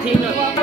听得。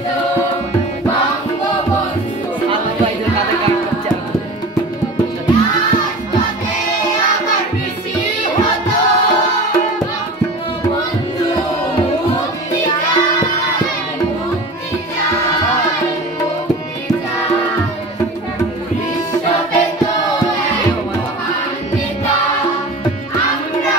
Hello.